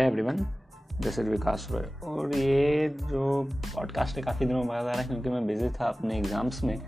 है everyone this is Vikas Roy और ये जो पॉडकास्ट है, काफ़ी दिनों बाद आ रहा है, क्योंकि मैं बिज़ी था अपने एग्ज़ाम्स में।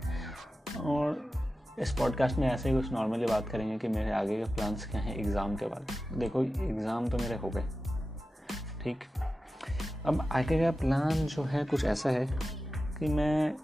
और इस पॉडकास्ट में ऐसे ही कुछ नॉर्मली बात करेंगे कि मेरे आगे के प्लान्स क्या हैं एग्ज़ाम के बाद देखो एग्ज़ाम तो मेरे हो गए। ठीक? अब आगे का प्लान जो है, कुछ ऐसा है कि मैं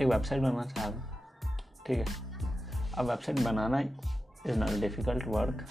एक वेबसाइट बनाना चाह रहा हूँ। ठीक है? अब वेबसाइट बनाना इज़ नॉट डिफ़िकल्ट वर्क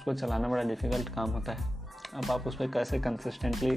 उसको चलाना बड़ा डिफ़िकल्ट काम होता है। अब आप उस पर कैसे कंसिस्टेंटली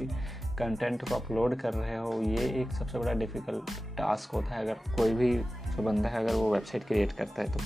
कंटेंट को अपलोड कर रहे हो, ये एक सबसे बड़ा डिफ़िकल्ट टास्क होता है अगर कोई भी जो बंदा है, अगर वो वेबसाइट क्रिएट करता है तो।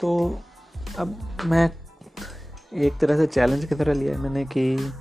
तो अब मैं एक तरह से चैलेंज की तरह लिया है मैंने कि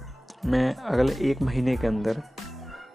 मैं अगले एक महीने के अंदर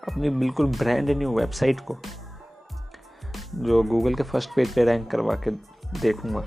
अपनी बिल्कुल ब्रांड न्यू वेबसाइट को जो गूगल के फ़र्स्ट पेज पे रैंक करवा के देखूँगा।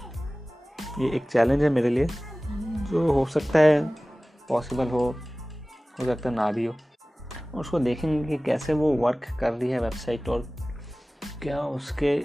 ये एक चैलेंज है मेरे लिए। जो हो सकता है पॉसिबल हो हो सकता है ना भी हो। और उसको देखेंगे कि कैसे वो वर्क कर रही है वेबसाइट और क्या उसके,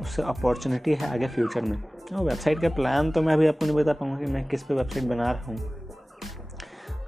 उससे अपॉर्चुनिटी है आगे फ्यूचर में। और वेबसाइट का प्लान तो मैं अभी आपको नहीं बता पाऊँगा कि मैं किस पे वेबसाइट बना रहा हूँ।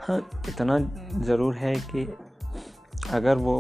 हाँ इतना ज़रूर है कि अगर वो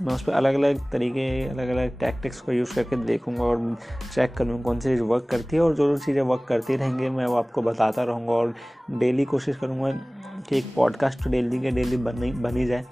मैं उस पर अलग अलग तरीके अलग अलग टैक्टिक्स को यूज़ करके देखूँगा और चेक करूँगा कौन सी चीज़ वर्क करती है और जो जो चीज़ें वर्क करती रहेंगी, मैं वो आपको बताता रहूँगा और डेली कोशिश करूँगा कि एक पॉडकास्ट डेली के डेली बनी बनी जाए।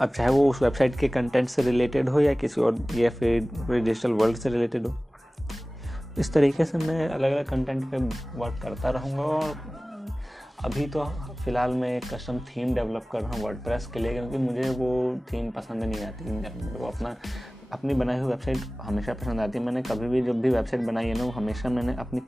अब चाहे वो उस वेबसाइट के कंटेंट से रिलेटेड हो या किसी और, या फिर डिजिटल वर्ल्ड से रिलेटेड हो। इस तरीके से मैं अलग अलग कंटेंट पे वर्क करता रहूँगा और अभी तो फ़िलहाल मैं एक कस्टम थीम डेवलप कर रहा हूँ वर्ड के लिए क्योंकि मुझे वो थीम पसंद नहीं आती। मेरे को अपना अपनी बनाई हुई वेबसाइट हमेशा पसंद आती है। मैंने कभी भी जब भी वेबसाइट बनाई है ना वो हमेशा मैंने अपनी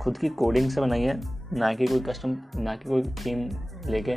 खुद की कोडिंग से बनाई है ना कि कोई कस्टम ना कि कोई थीम लेके।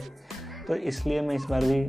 तो इसलिए मैं इस बार भी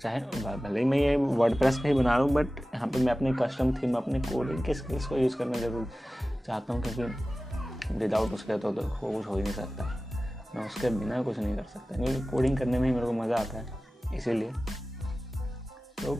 चाहे भले ही मैं ये वर्ड प्रेस पर ही बना रहा हूँ बट यहाँ पे मैं अपनी कस्टम थीम अपने कोडिंग के स्किल्स को यूज़ करना ज़रूर चाहता हूँ क्योंकि विदाउट उसके तो, तो कुछ हो ही नहीं सकता। मैं उसके बिना कुछ नहीं कर सकता। क्योंकि कोडिंग करने में ही मेरे को मज़ा आता है, इसीलिए। तो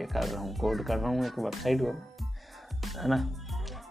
ये कर रहा हूँ कोड कर रहा हूँ, एक वेबसाइट को, है ना?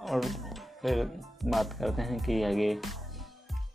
और फिर बात करते हैं कि आगे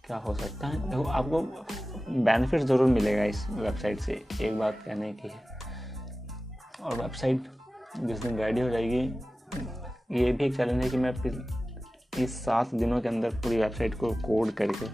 क्या हो सकता है। देखो, आपको बेनिफिट ज़रूर मिलेगा इस वेबसाइट से, एक बात कहने की है। और वेबसाइट जिस दिन रेडी हो जाएगी, ये भी एक चैलेंज है कि मैं इस सात दिनों के अंदर पूरी वेबसाइट को कोड करके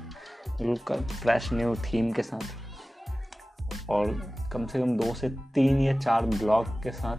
बिल्कुल फ्रेश न्यू थीम के साथ। और कम से कम दो से तीन या चार ब्लॉग के साथ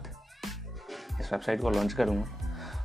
इस वेबसाइट को लॉन्च करूँगा।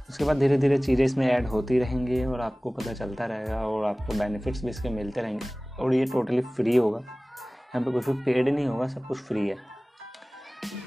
उसके बाद धीरे धीरे चीज़ें इसमें ऐड होती रहेंगी और आपको पता चलता रहेगा और आपको बेनिफिट्स भी इसके मिलते रहेंगे। और ये टोटली फ्री होगा। यहाँ पे कुछ भी पेड नहीं होगा, सब कुछ फ्री है।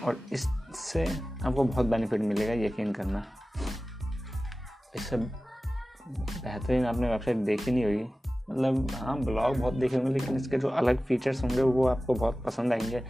और इससे आपको बहुत बेनिफिट मिलेगा यकीन करना। इससे बेहतरीन आपने वेबसाइट देखी नहीं होगी। मतलब हाँ ब्लॉग बहुत देखे होंगे, लेकिन इसके जो अलग फीचर्स होंगे, वो आपको बहुत पसंद आएँगे।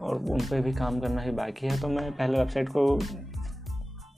और उन पर भी काम करना ही बाकी है। तो मैं पहले वेबसाइट को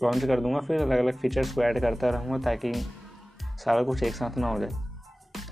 लॉन्च कर दूँगा, फिर अलग अलग फीचर्स को ऐड करता रहूँगा, ताकि सारा कुछ एक साथ ना हो जाए।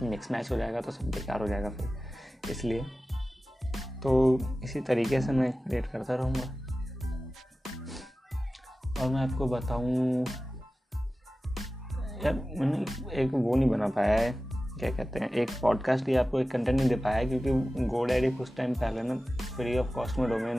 मिक्स मैच हो जाएगा तो सब बेकार हो जाएगा फिर। इसलिए तो इसी तरीके से मैं क्रिएट करता रहूँगा। और मैं आपको बताऊँ, यार, मैंने एक वो नहीं बना पाया है। क्या कहते हैं, एक पॉडकास्ट ही आपको एक कंटेंट नहीं दे पाया, क्योंकि गोड आई कुछ टाइम पहले ना फ्री ऑफ़ कॉस्ट में डोमेन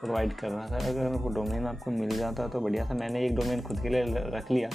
प्रोवाइड कर रहा था। अगर वो डोमेन आपको मिल जाता तो बढ़िया था, मैंने एक डोमेन खुद के लिए रख लिया।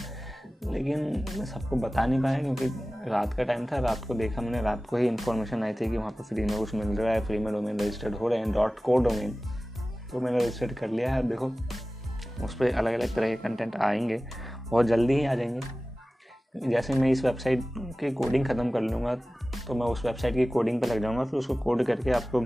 लेकिन मैं सबको बता नहीं पाया, क्योंकि रात का टाइम था, रात को देखा मैंने, रात को ही इन्फॉर्मेशन आई थी कि वहाँ पर फ्री में कुछ मिल रहा है फ्री में डोमेन रजिस्टर्ड हो रहे हैं डॉट को डोमेन तो मैंने रजिस्टर्ड कर लिया है। देखो, उस पर अलग अलग तरह के कंटेंट आएँगे, बहुत जल्दी ही आ जाएँगे। जैसे मैं इस वेबसाइट की कोडिंग ख़त्म कर लूँगा तो मैं उस वेबसाइट की कोडिंग पर लग जाऊँगा, फिर उसको कोड करके आपको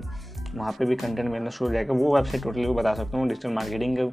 वहाँ पे भी कंटेंट मिलना शुरू हो जाएगा। वो वेबसाइट टोटली वो बता सकता हूँ डिजिटल मार्केटिंग के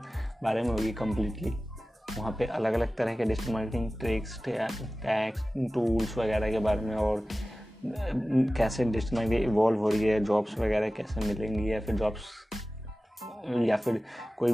बारे में होगी कम्प्लीटली वहाँ पे अलग अलग तरह के digital marketing tricks tax tools वगैरह के बारे में और कैसे डिजिटल मार्केटिंग इवॉल्व हो रही है जॉब्स वगैरह कैसे मिलेंगी या फिर जॉब्स या फिर कोई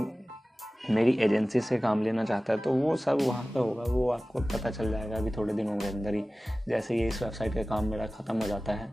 मेरी एजेंसी से काम लेना चाहता है तो वो सब वहाँ पे होगा, वो आपको पता चल जाएगा अभी थोड़े दिनों के अंदर ही। जैसे ये इस वेबसाइट का काम मेरा ख़त्म हो जाता है।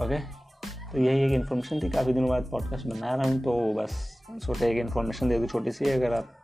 ओके? तो यही एक इन्फॉर्मेशन थी, काफ़ी दिनों बाद पॉडकास्ट बना रहा हूँ तो बस सोचा एक इन्फॉर्मेशन दे दूँ छोटी सी अगर आप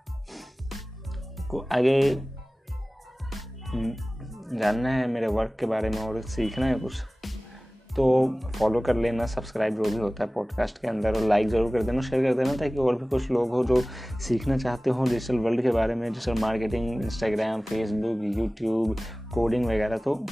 को आगे जानना है मेरे वर्क के बारे में और सीखना है कुछ। तो फॉलो कर लेना सब्सक्राइब जो भी होता है पॉडकास्ट के अंदर और लाइक ज़रूर कर देना शेयर कर देना ताकि और भी कुछ लोग हो जो सीखना चाहते हो डिजिटल वर्ल्ड के बारे में digital marketing Instagram Facebook YouTube coding वगैरह तो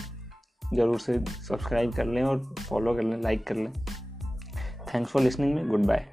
ज़रूर से सब्सक्राइब कर लें और फॉलो कर लें लाइक कर लें। थैंक्स फॉर लिसनिंग में गुड बाय